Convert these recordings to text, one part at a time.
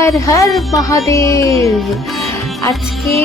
হর হর মহাদেব। আজকে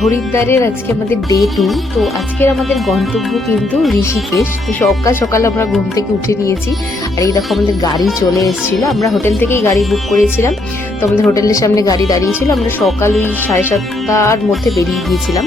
হরিদ্বারের আজকে আমাদের ডে টু তো আজকের আমাদের গন্তব্য কিন্তু ঋষিকেশ। তো সকাল সকাল আমরা ঘুম থেকে উঠে নিয়েছি। আর এই দেখো আমাদের গাড়ি চলে এসেছিল। আমরা হোটেল থেকেই গাড়ি বুক করেছিলাম। তো আমাদের হোটেলের সামনে গাড়ি দাঁড়িয়েছিল আমরা সকাল ওই সাড়ে সাতটার মধ্যে বেরিয়ে গিয়েছিলাম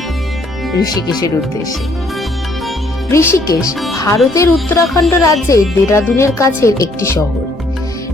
ঋষিকেশের উদ্দেশ্যে। ঋষিকেশ, ভারতের উত্তরাখণ্ড রাজ্যে দেরাদুনের কাছের একটি শহর।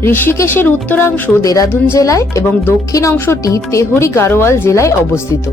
ঋষিকেশের উত্তরাংশ দেরাদুন জেলায় এবং দক্ষিণ অংশটি তেহরি গারোয়াল জেলায় অবস্থিত।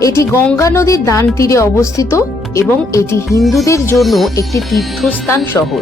এটি গঙ্গা নদীর ডান তীরে অবস্থিত এবং এটি হিন্দুদের জন্য একটি তীর্থস্থান শহর।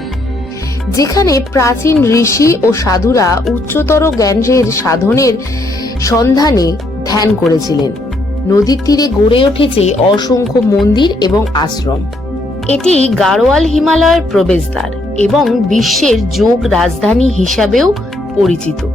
যেখানে প্রাচীন ঋষি ও সাধুরা উচ্চতর জ্ঞানের সাধনের সন্ধানে ধ্যান করেছিলেন। নদীর তীরে গড়ে উঠেছে অসংখ্য মন্দির এবং আশ্রম। এটি গাড়োয়াল হিমালয়ের প্রবেশদ্বার। এবং বিশ্বের যোগ রাজধানী হিসাবেও পরিচিত।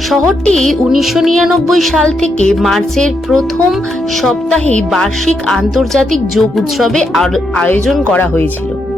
শহরটি উনিশশো নিরানব্বই সাল থেকে মার্চের প্রথম সপ্তাহে বার্ষিক আন্তর্জাতিক যোগ উৎসবে আয়োজন করা হয়েছিল।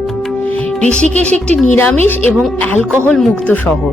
ঋষিকেশ একটি নিরামিষ এবং অ্যালকোহল মুক্ত শহর।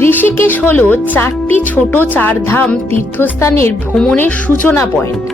ঋষিকেশ হল চারটি ছোট চারধাম তীর্থস্থানের ভ্রমণের সূচনা পয়েন্ট।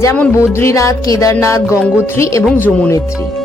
যেমন বদ্রীনাথ, কেদারনাথ, গঙ্গোত্রী এবং যমুনেত্রী।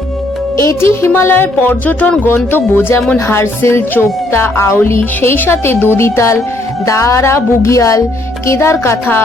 এটি হিমালয়ের পর্যটন গন্তব্য, যেমন হারসিল, চোপতা আউলি সেই সাথে দদিতাল দারা বুগিয়াল, কেদারকাথা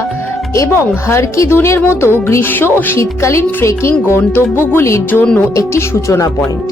এবং হারকিদুনের মতো গ্রীষ্ম ও শীতকালীন ট্রেকিং গন্তব্যগুলির জন্য একটি সূচনা পয়েন্ট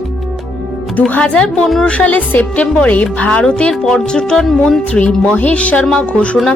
দু হাজার পনেরো সালের সেপ্টেম্বরে ভারতের পর্যটন মন্ত্রী মহেশ শর্মা ঘোষণা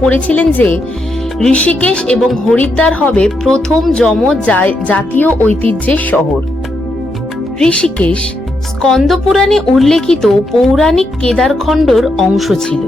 করেছিলেন যে ঋষিকেশ এবং হরিদ্বার হবে প্রথম যম জাতীয় ঐতিহ্যের শহর। ঋষিকেশ স্কন্দপুরাণে উল্লেখিত পৌরাণিক কেদারখণ্ডর অংশ ছিল।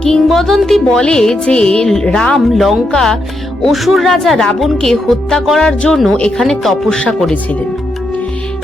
কিংবদন্তি বলে যে, রাম লঙ্কা অসুর রাজা রাবণকে হত্যা করার জন্য এখানে তপস্যা করেছিলেন।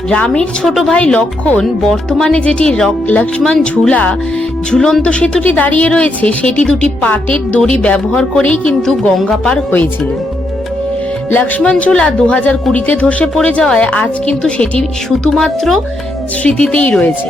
রামের ছোট ভাই লক্ষণ বর্তমানে যেটি লক্ষ্মণ ঝুলা ঝুলন্ত সেতুটি দাঁড়িয়ে রয়েছে, সেটি দুটি পাটের দড়ি ব্যবহার করেই কিন্তু গঙ্গা পার হয়েছিলেন। লক্ষ্মণ ঝুলা দু হাজার কুড়িতে ধসে পড়ে যাওয়ায় আজ কিন্তু সেটি শুধুমাত্র স্মৃতিতেই রয়েছে।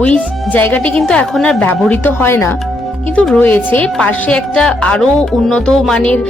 ওই জায়গাটি কিন্তু এখন আর ব্যবহৃত হয় না, কিন্তু রয়েছে। পাশে একটা আরও উন্নত মানের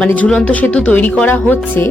মানে ঝুলন্ত সেতু তৈরি করা হচ্ছে।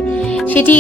সেটি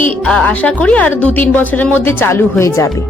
আশা করি আর দু তিন বছরের মধ্যে চালু হয়ে যাবে।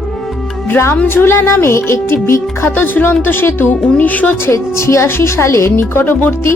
রামঝুলা নামে একটি বিখ্যাত ঝুলন্ত সেতু উনিশশো ছিয়াশি সালে নিকটবর্তী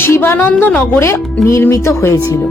শিবানন্দ নগরে নির্মিত হয়েছিল।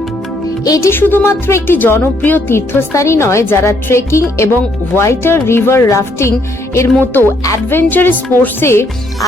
এটি শুধুমাত্র একটি জনপ্রিয় তীর্থস্থানই নয়, যারা ট্রেকিং এবং হোয়াইটার রিভার রাফটিং এর মতো অ্যাডভেঞ্চার স্পোর্টসে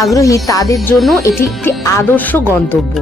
আগ্রহী, তাদের জন্য এটি একটি আদর্শ গন্তব্য।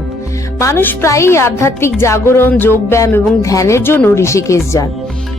মানুষ প্রায়ই আধ্যাত্মিক জাগরণ, যোগব্যায়াম এবং ধ্যানের জন্য ঋষিকেশ যান।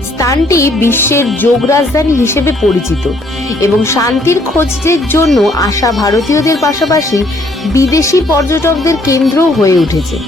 স্থানটি বিশ্বের যোগ রাজধানী হিসেবে পরিচিত এবং শান্তির খোঁজের জন্য আসা ভারতীয়দের পাশাপাশি বিদেশি পর্যটকদের কেন্দ্রও হয়ে উঠেছে।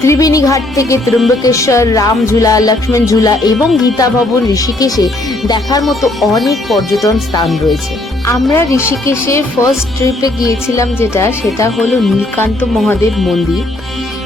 ত্রিবেণী ঘাট থেকে ত্রম্বকেশ্বর, রামঝুলা লক্ষ্মণ ঝুলা এবং গীতা ভবন ঋষিকেশে দেখার মতো অনেক পর্যটন স্থান রয়েছে। আমরা ঋষিকেশে ফার্স্ট ট্রিপে গিয়েছিলাম যেটা, সেটা হলো নীলকান্ত মহাদেব মন্দির।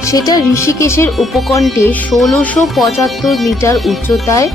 সেটা ঋষিকেশের উপকণ্ঠে ষোলোশো পঁচাত্তর মিটার উচ্চতায়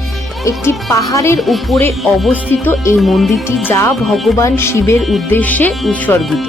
একটি পাহাড়ের উপরে অবস্থিত এই মন্দিরটি যা ভগবান শিবের উদ্দেশ্যে উৎসর্গিত।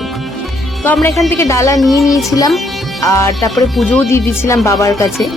তো আমরা এখান থেকে ডালা নিয়ে নিয়েছিলাম। আর তারপরে পুজোও দিয়ে দিয়েছিলাম বাবার কাছে।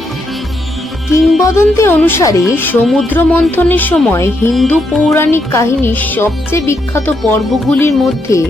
কিংবদন্তি অনুসারে সমুদ্র মন্থনের সময় হিন্দু পৌরাণিক কাহিনীর সবচেয়ে বিখ্যাত পর্বগুলির মধ্যে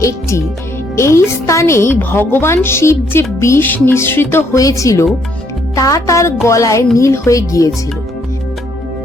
একটি। এই স্থানেই ভগবান শিব যে বিষ নিঃসৃত হয়েছিল, তা তার গলায় নীল হয়ে গিয়েছিল।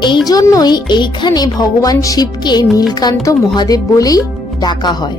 এই জন্যই এইখানে ভগবান শিবকে নীলকান্ত মহাদেব বলেই ডাকা হয়।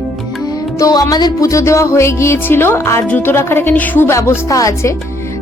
তো আমাদের পুজো দেওয়া হয়ে গিয়েছিল, আর জুতো রাখার এখানে সুব্যবস্থা আছে।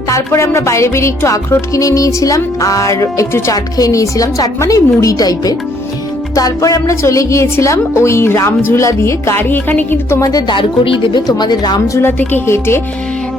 তারপরে আমরা বাইরে বেরিয়ে একটু আখরোট কিনে নিয়েছিলাম, আর একটু চাট খেয়ে নিয়েছিলাম, চাট মানে মুড়ি টাইপের। তারপর আমরা চলে গিয়েছিলাম ওই রামঝুলা দিয়ে। গাড়ি এখানে কিন্তু তোমাদের দাঁড় করিয়ে দেবে, তোমাদের রামঝুলা থেকে হেঁটে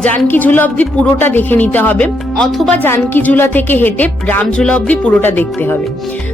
জানকি ঝুলা অব্দি পুরোটা দেখে নিতে হবে, অথবা জানকি ঝুলা থেকে হেঁটে রামঝুলা অব্দি পুরোটা দেখতে হবে।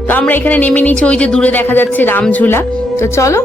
তো আমরা এখানে নেমে নিচ্ছি ওই যে দূরে দেখা যাচ্ছে রামঝুলা। তো চলো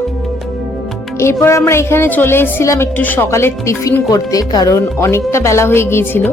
এরপর আমরা এখানে চলে এসেছিলাম একটু সকালের টিফিন করতে, কারণ অনেকটা বেলা হয়ে গিয়েছিল।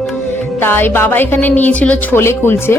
তাই বাবা এখানে নিয়েছিল ছোলে কুলচে,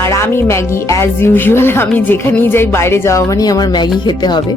আর আমি ম্যাগি অ্যাজ ইউজুয়াল আমি যেখানেই যাই বাইরে যাওয়া মানে আমার ম্যাগি খেতে হবে।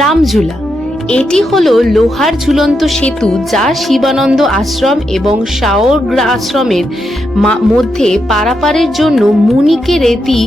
রামঝুলা, এটি হলো লোহার ঝুলন্ত সেতু যা শিবানন্দ আশ্রম এবং শাওর আশ্রমের মধ্যে পারাপারের জন্য মুনিকে রেতি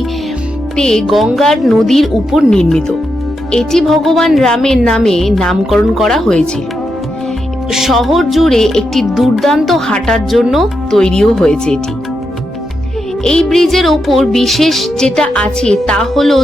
তে গঙ্গার নদীর উপর নির্মিত। এটি ভগবান রামের নামে নামকরণ করা হয়েছিল। শহর জুড়ে একটি দুর্দান্ত হাঁটার জন্য তৈরিও হয়েছে এটি। এই ব্রিজের ওপর বিশেষ যেটা আছে তা হলো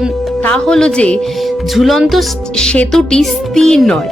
তা হলো যে ঝুলন্ত সেতুটি স্থির নয়,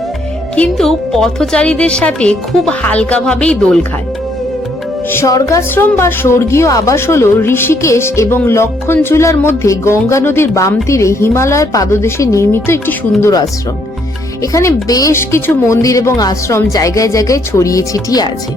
কিন্তু পথচারীদের সাথে খুব হালকাভাবেই দোল খায়। স্বর্গাশ্রম বা স্বর্গীয় আবাস হল ঋষিকেশ এবং লক্ষণ ঝুলার মধ্যে গঙ্গা নদীর বাম তীরে হিমালয়ের পাদদেশে নির্মিত একটি সুন্দর আশ্রম। এখানে বেশ কিছু মন্দির এবং আশ্রম জায়গায় জায়গায় ছড়িয়ে ছিটিয়ে আছে।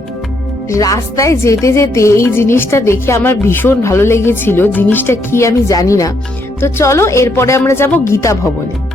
রাস্তায় যেতে যেতে এই জিনিসটা দেখে আমার ভীষণ ভালো লেগেছিল। জিনিসটা কি আমি জানি না। তো চলো এরপরে আমরা যাব গীতা ভবনে।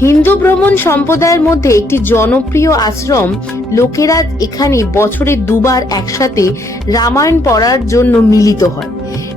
হিন্দু ভ্রমণ সম্প্রদায়ের মধ্যে একটি জনপ্রিয় আশ্রম, লোকেরা এখানে বছরে দুবার একসাথে রামায়ণ পড়ার জন্য মিলিত হয়।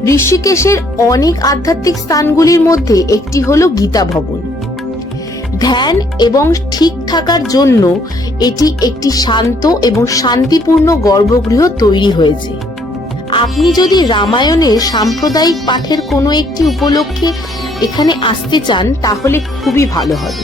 ঋষিকেশের অনেক আধ্যাত্মিক স্থানগুলির মধ্যে একটি হল গীতা ভবন। ধ্যান এবং ঠিক থাকার জন্য এটি একটি শান্ত এবং শান্তিপূর্ণ গর্ভগৃহ তৈরি হয়েছে। আপনি যদি রামায়ণের সাম্প্রদায়িক পাঠের কোনো একটি উপলক্ষে এখানে আসতে চান, তাহলে খুবই ভালো হবে।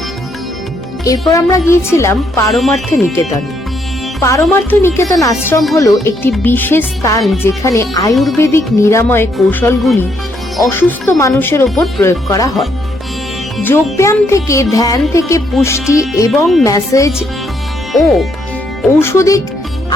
এরপর আমরা গিয়েছিলাম পারমার্থ নিকেতন। পারমার্থ নিকেতন আশ্রম হলো একটি বিশেষ স্থান যেখানে আয়ুর্বেদিক নিরাময় কৌশলগুলি অসুস্থ মানুষের ওপর প্রয়োগ করা হয়। যোগব্যায়াম থেকে ধ্যান থেকে পুষ্টি এবং ম্যাসেজ ও ঔষধিক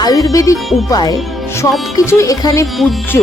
আয়ুর্বেদিক উপায় সবকিছু এখানে পূজ্য।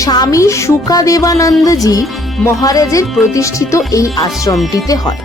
স্বামী সুকাদেবানন্দজি মহারাজের প্রতিষ্ঠিত এই আশ্রমটিতে হয়।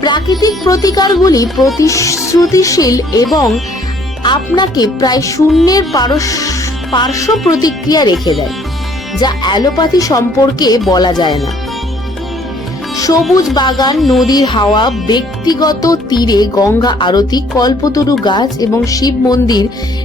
প্রাকৃতিক প্রতিকারগুলি প্রতিশ্রুতিশীল এবং আপনাকে প্রায় শূন্যের পার্শ্ব প্রতিক্রিয়া রেখে দেয়, যা অ্যালোপ্যাথি সম্পর্কে বলা যায় না। সবুজ বাগান, নদীর হাওয়া, ব্যক্তিগত তীরে গঙ্গা আরতি, কল্পতরু গাছ এবং শিব মন্দির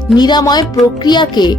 নিরাময় প্রক্রিয়াকে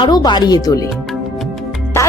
আরও বাড়িয়ে তোলে।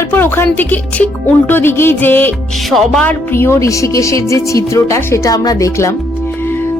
তারপর ওখান থেকে ঠিক উল্টো দিকেই যে সবার প্রিয় ঋষিকেশের যে চিত্রটা, সেটা আমরা দেখলাম।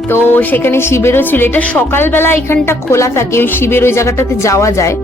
তো সেখানে শিবেরও ছিল। এটা সকালবেলা এখানটা খোলা থাকে, ওই শিবের ওই জায়গাটাতে যাওয়া যায়।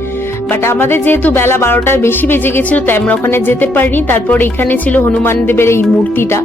বাট আমাদের যেহেতু বেলা বারোটার বেশি বেজে গেছিল তাই আমরা ওখানে যেতে পারিনি। তারপর এখানে ছিল হনুমান দেবের এই মূর্তিটা।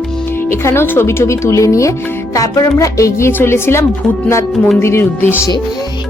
এখানেও ছবি টবি তুলে নিয়ে তারপর আমরা এগিয়ে চলেছিলাম ভূতনাথ মন্দিরের উদ্দেশ্যে।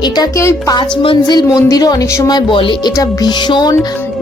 এটাকে ওই পাঁচ মঞ্জিল মন্দিরও অনেক সময় বলে। এটা ভীষণ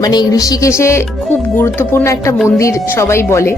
মানে ঋষিকেশে খুব গুরুত্বপূর্ণ একটা মন্দির সবাই বলে।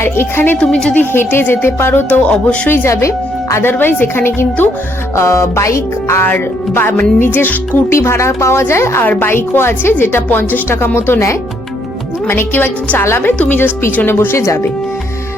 আর এখানে তুমি যদি হেঁটে যেতে পারো তো অবশ্যই যাবে। আদারওয়াইজ এখানে কিন্তু বাইক আর মানে নিজের স্কুটি ভাড়া পাওয়া যায় আর বাইকও আছে যেটা পঞ্চাশ টাকা মতো নেয়। মানে কেউ একজন চালাবে, তুমি জাস্ট পিছনে বসে যাবে।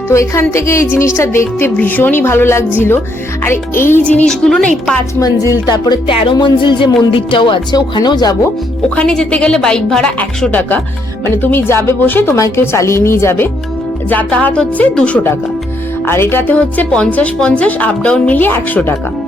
তো এখান থেকে এই জিনিসটা দেখতে ভীষণই ভালো লাগছিল। আর এই জিনিসগুলো না, এই পাঁচ মঞ্জিল, তারপরে তেরো মঞ্জিল যে মন্দিরটাও আছে, ওখানেও যাব। ওখানে যেতে গেলে বাইক ভাড়া একশো টাকা। মানে তুমি যাবে বসে তোমায় কেউ চালিয়ে নিয়ে যাবে। যাতায়াত হচ্ছে দুশো টাকা। আর এটাতে হচ্ছে পঞ্চাশ পঞ্চাশ আপ ডাউন মিলিয়ে একশো টাকা।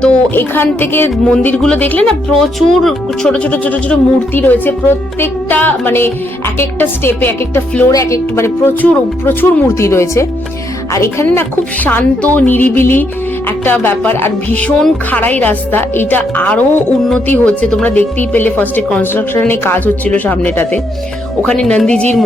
তো এখান থেকে মন্দিরগুলো দেখলে না প্রচুর ছোট ছোট ছোট ছোট মূর্তি রয়েছে। প্রত্যেকটা মানে এক একটা স্টেপে এক একটা ফ্লোরে এক একটা মানে প্রচুর প্রচুর মূর্তি রয়েছে। আর এখানে না খুব শান্ত, নিরিবিলি একটা ব্যাপার। আর ভীষণ খাড়াই রাস্তা। এটা আরও উন্নতি হচ্ছে। তোমরা দেখতেই পেলে ফার্স্টে কনস্ট্রাকশনে কাজ হচ্ছিল সামনেটাতে। ওখানে নন্দীজির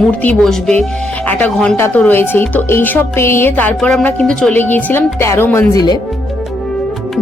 মূর্তি বসবে। একটা ঘণ্টা তো রয়েছেই। তো এইসব পেরিয়ে তারপর আমরা কিন্তু চলে গিয়েছিলাম তেরো মঞ্জিলে।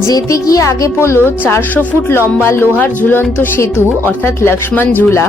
যেতে গিয়ে আগে পড়ল চারশো ফুট লম্বা লোহার ঝুলন্ত সেতু, অর্থাৎ লক্ষ্মণ ঝুলা,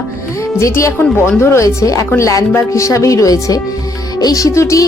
যেটি এখন বন্ধ রয়েছে, এখন ল্যান্ডমার্ক হিসাবেই রয়েছে। এই সেতুটি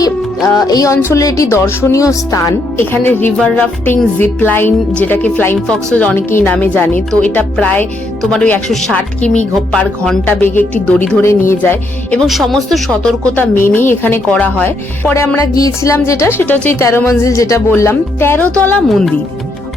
এই অঞ্চলের একটি দর্শনীয় স্থান। এখানে রিভার রাফটিং জিপ লাইন যেটাকে ফ্লাইং ফক্সও অনেকেই নামে জানে। তো এটা প্রায় তোমার ওই একশো ষাট কিমি পার ঘণ্টা বেগে একটি দড়ি ধরে নিয়ে যায় এবং সমস্ত সতর্কতা মেনেই এখানে করা হয়। পরে আমরা গিয়েছিলাম যেটা, সেটা হচ্ছে তেরো মঞ্জিল যেটা বললাম, তেরোতলা মন্দির।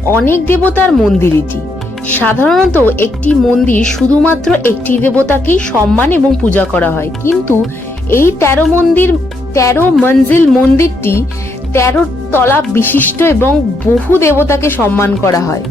অনেক দেবতার মন্দির এটি। সাধারণত একটি মন্দির শুধুমাত্র একটি দেবতাকেই সম্মান এবং পূজা করা হয়। কিন্তু এই তেরো মন্দির, তেরো মঞ্জিল মন্দিরটি তেরো তলা বিশিষ্ট এবং বহু দেবতাকে সম্মান করা হয়।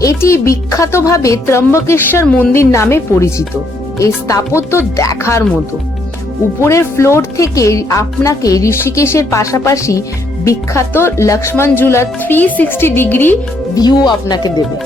এটি বিখ্যাতভাবে ত্রম্বকেশ্বর মন্দির নামে পরিচিত। এই স্থাপত্য দেখার মতো। উপরের ফ্লোর থেকে আপনাকে ঋষিকেশের পাশাপাশি বিখ্যাত Lakshman Jhula three sixty degree view আপনাকে দেবে।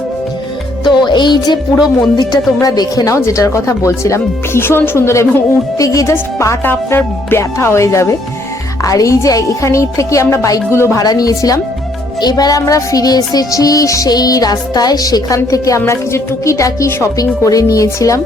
তো এই যে পুরো মন্দিরটা তোমরা দেখে নাও, যেটার কথা বলছিলাম, ভীষণ সুন্দর এবং উঠতে গিয়ে জাস্ট পাটা আপনার ব্যথা হয়ে যাবে। আর এই যে এখানে থেকে আমরা বাইকগুলো ভাড়া নিয়েছিলাম। এবার আমরা ফিরে এসেছি সেই রাস্তায়, সেখান থেকে আমরা কিছু টুকিটাকি শপিং করে নিয়েছিলাম।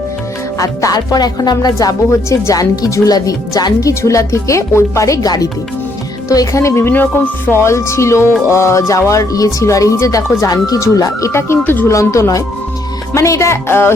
আর তারপর এখন আমরা যাব হচ্ছে জানকি ঝুলা দি জানকি ঝুলা থেকে ওই পারে গাড়িতে। তো এখানে বিভিন্ন রকম ফল ছিল যাওয়ার ইয়ে ছিল। আর এই যে দেখো জানকি ঝুলা, এটা কিন্তু ঝুলন্ত নয়। মানে এটা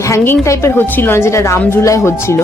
হ্যাঙ্গিং টাইপের হচ্ছিল না, যেটা রাম ঝুলায় হচ্ছিল।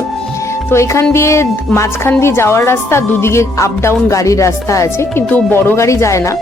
তো এখান দিয়ে মাঝখান দিয়ে যাওয়ার রাস্তা, দুদিকে আপ ডাউন গাড়ির রাস্তা আছে। কিন্তু বড় গাড়ি যায় না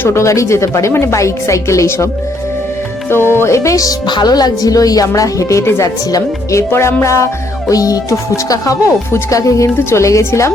ছোট গাড়ি যেতে পারে মানে বাইক সাইকেল এইসব। তো এ বেশ ভালো লাগছিল, এই আমরা হেঁটে হেঁটে যাচ্ছিলাম। এরপর আমরা ওই একটু ফুচকা খাব ফুচকা খেয়ে কিন্তু চলে গেছিলাম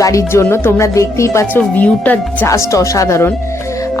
গাড়ির জন্য। তোমরা দেখতেই পাচ্ছ, ভিউটা জাস্ট অসাধারণ।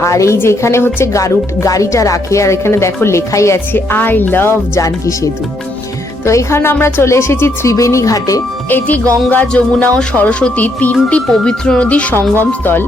আর এই যে এখানে হচ্ছে গাড়ু গাড়িটা রাখে, আর এখানে দেখো লেখাই আছে আই লাভ জানকি সেতু। তো এখানে আমরা চলে এসেছি ত্রিবেণী ঘাটে। এটি গঙ্গা, যমুনা ও সরস্বতী তিনটি পবিত্র নদীর সঙ্গম স্থল।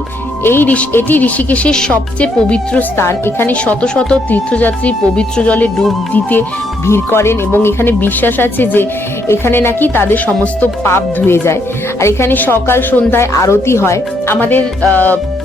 এই এটি ঋষিকেশের সবচেয়ে পবিত্র স্থান। এখানে শত শত তীর্থযাত্রী পবিত্র জলে ডুব দিতে ভিড় করেন এবং এখানে বিশ্বাস আছে যে এখানে নাকি তাদের সমস্ত পাপ ধুয়ে যায়। আর এখানে সকাল সন্ধ্যায় আরতি হয়। আমাদের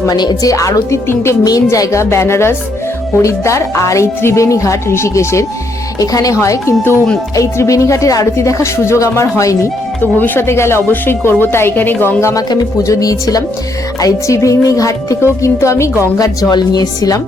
মানে যে আরতির তিনটে মেন জায়গা, বেনারস, হরিদ্বার আর এই ত্রিবেণী ঘাট ঋষিকেশের। এখানে হয়, কিন্তু এই ত্রিবেণী ঘাটের আরতি দেখার সুযোগ আমার হয়নি। তো ভবিষ্যতে গেলে অবশ্যই করব, তাই এখানে গঙ্গা মাকে আমি পুজো দিয়েছিলাম। আর এই ত্রিবেণী ঘাট থেকেও কিন্তু আমি গঙ্গার জল নিয়ে এসেছিলাম।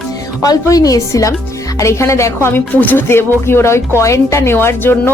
অল্পই নিয়ে এসেছিলাম। আর এখানে দেখো আমি পুজো দেবো কি, ওরা ওই কয়েনটা নেওয়ার জন্য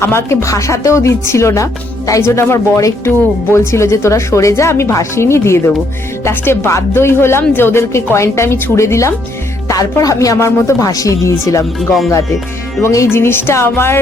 আমাকে ভাসাতেও দিচ্ছিল না। তাই জন্য আমার বর একটু বলছিল যে, তোরা সরে যা, আমি ভাসিয়ে নিয়ে দিয়ে দেবো। লাস্টে বাধ্যই হলাম যে, ওদেরকে কয়েনটা আমি ছুড়ে দিলাম। তারপর আমি আমার মতো ভাসিয়ে দিয়েছিলাম গঙ্গাতে। এবং এই জিনিসটা আমার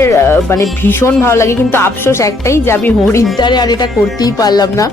মানে ভীষণ ভালো লাগে, কিন্তু আফসোস একটাই যে আমি হরিদ্বারে আর এটা করতেই পারলাম না।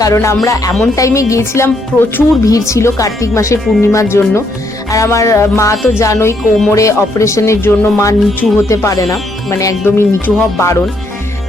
কারণ আমরা এমন টাইমে গিয়েছিলাম, প্রচুর ভিড় ছিল কার্তিক মাসের পূর্ণিমার জন্য। আর আমার মা তো জানোই কোমরে অপারেশনের জন্য মা নিচু হতে পারে না মানে একদমই নিচু হওয়া বারণ।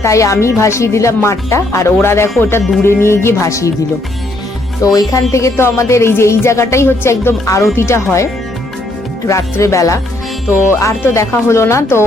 তাই আমি ভাসিয়ে দিলাম মাঠটা, আর ওরা দেখো ওটা দূরে নিয়ে গিয়ে ভাসিয়ে দিল। তো এখান থেকে তো আমাদের এই যে, এই জায়গাটাই হচ্ছে একদম আরতিটা হয়। রাত্রেবেলা। তো আর তো দেখা হলো না, তো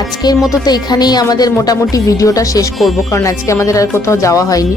আজকের মতো তো এখানেই আমাদের মোটামুটি ভিডিওটা শেষ করব, কারণ আজকে আমাদের আর কোথাও যাওয়া হয়নি।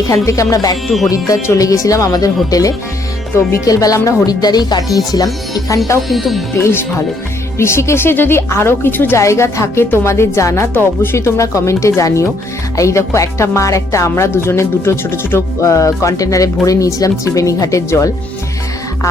এখান থেকে আমরা ব্যাক টু হরিদ্বার চলে গেছিলাম আমাদের হোটেলে। তো বিকেলবেলা আমরা হরিদ্বারেই কাটিয়েছিলাম। এখানটাও কিন্তু বেশ ভালো। ঋষিকেশে যদি আরও কিছু জায়গা থাকে তোমাদের জানা, তো অবশ্যই তোমরা কমেন্টে জানিও। এই দেখো, একটা মার একটা আমরা দুজনে দুটো ছোট ছোট কন্টেনারে ভরে নিয়েছিলাম ত্রিবেণী ঘাটের জল।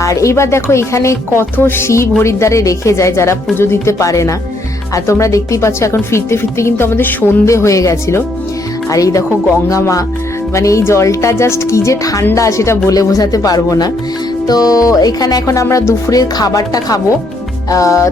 আর এইবার দেখো এখানে কত শিব হরিদ্বারে রেখে যায় যারা পুজো দিতে পারে না। আর তোমরা দেখতেই পাচ্ছ এখন ফিরতে ফিরতে কিন্তু আমাদের সন্ধে হয়ে গেছিল। আর এই দেখো গঙ্গা মা মানে এই জলটা জাস্ট কি যে ঠান্ডা সেটা বলে বোঝাতে পারব না। তো এখানে এখন আমরা দুপুরের খাবারটা খাব।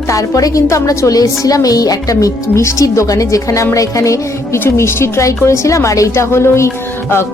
তারপরে কিন্তু আমরা চলে এসেছিলাম এই একটা মিষ্টির দোকানে, যেখানে আমরা এখানে কিছু মিষ্টি ট্রাই করেছিলাম, আর এইটা হলো ওই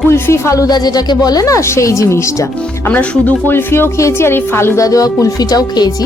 কুলফি ফালুদা যেটাকে বলে না, সেই জিনিসটা। আমরা শুধু কুলফিও খেয়েছি, আর এই ফালুদা দেওয়া কুলফিটাও খেয়েছি।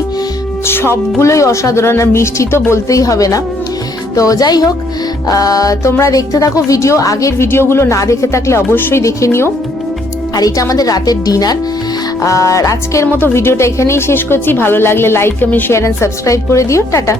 সবগুলোই অসাধারণ, আর মিষ্টি তো বলতেই হবে না। তো যাই হোক তোমরা দেখতে থাকো ভিডিও আগের ভিডিওগুলো না দেখে থাকলে অবশ্যই দেখে নিও। আর এটা আমাদের রাতের ডিনার আর আজকের মতো ভিডিওটা এখানেই শেষ করছি। ভালো লাগলে like comment share and subscribe করে দিও। টাটা।